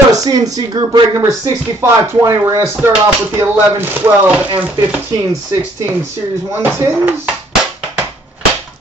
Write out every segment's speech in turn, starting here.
go. CNC group break number 6520. We're going to start off with the 11, 12, and 15, 16 Series 110s.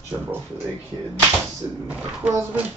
Jumbo for the kids. Sidney Crosby.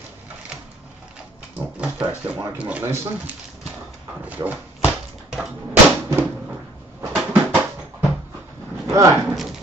Oh, those packs didn't want to come up nicely. There we go. Alright.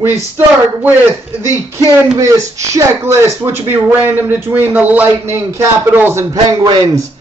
We start with the canvas checklist, which will be random between the Lightning, Capitals, and Penguins.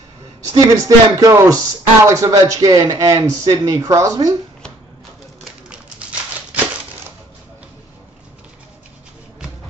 Steven Stamkos, Alex Ovechkin, and Sidney Crosby.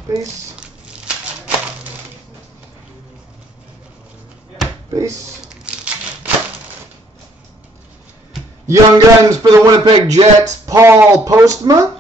Base. Base. Young Guns for the Winnipeg Jets, Paul Postma.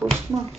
Paul Postma.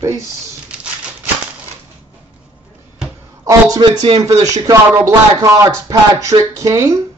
Base. Ultimate Team for the Chicago Blackhawks, Patrick Kane.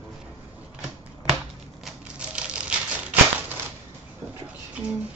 Patrick Kane.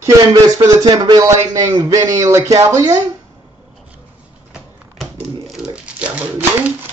Canvas for the Tampa Bay Lightning, Vinny Lecavalier. Vinny Lecavalier.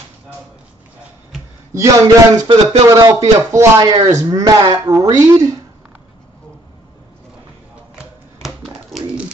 Young Guns for the Philadelphia Flyers, Matt Read. Matt Read.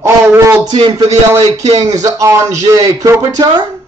All World Team for the LA Kings, Anze Kopitar.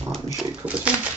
Anze Kopitar.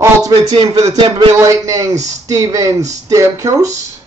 Ultimate Team for the Tampa Bay Lightning, Steven Stamkos.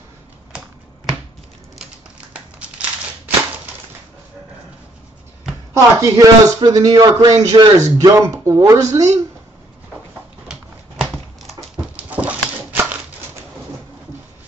Hockey Heroes for the New York Rangers, Gump Worsley.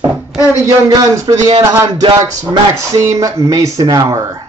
And the Young Guns for the Anaheim Ducks, Maxime Macenauer.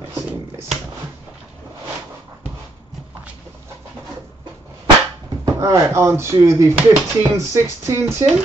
Maxime Macenauer. All right, on to the 15 16 tin.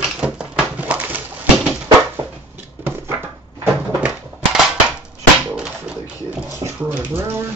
Jumbo for the kids, Troy Brouwer.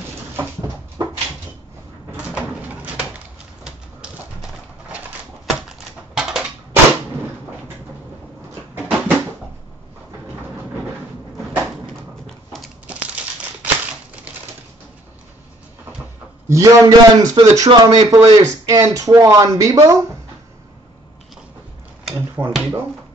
Young Guns for the Toronto Maple Leafs, Antoine Bibeau. Antoine Bibeau.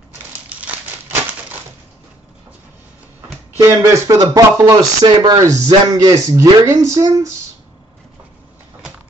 Canvas for the Buffalo Sabres, Zemgus Girgensons.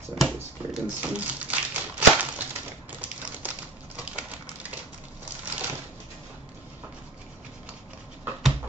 Zemgus Girgensons.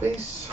Base.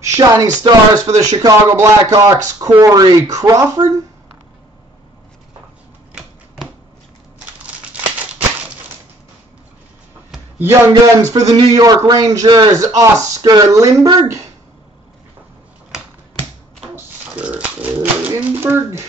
Shining Stars for the Chicago Blackhawks, Corey Crawford. Young Guns for the New York Rangers, Oskar Lindberg. Oskar Lindberg.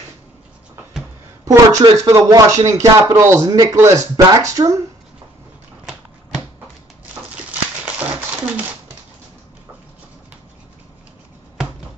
Portraits for the Washington Capitals, Nicklas Backstrom. Backstrom.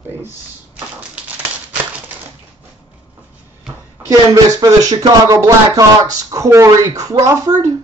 Base. Canvas for the Chicago Blackhawks, Corey Crawford.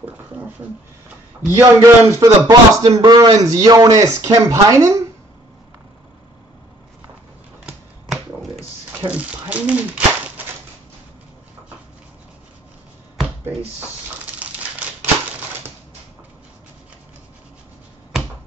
Corey Crawford. Young Guns for the Boston Bruins, Joonas Kemppainen. Joonas Kemppainen. Base.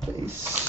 Base.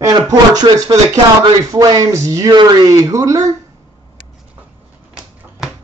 And a portraits for the Calgary Flames, Jiri Hudler.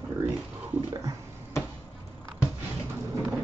Jiri Hudler.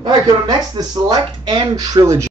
All right, go next, the Select and Trilogy.